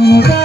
তোরা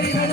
Very, very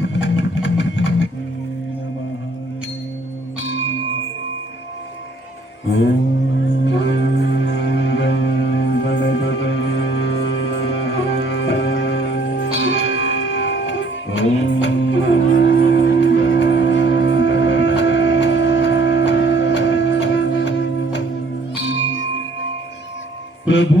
ప్రభు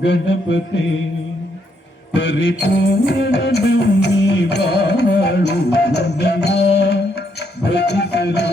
గణపతి పరిపూర్ణను వాడు ఉండగా భజిసరు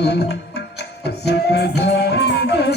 సుఖదాయకను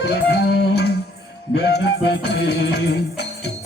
ప్రభు గణపతి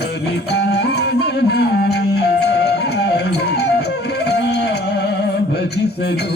పరిపూర్ణను వాడు భజిసరు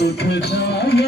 గణపతి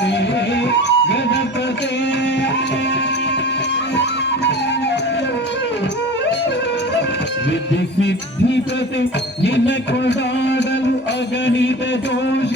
గణపతి విధి సిద్ధిపతి నిన్న కొడాడలు అగణిత దోష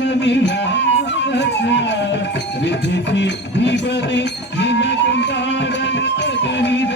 విధి సిద్ధిపతి నిన్న కొడాడలు అగణిత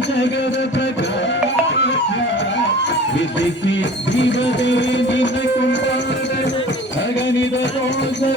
Thank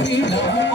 you.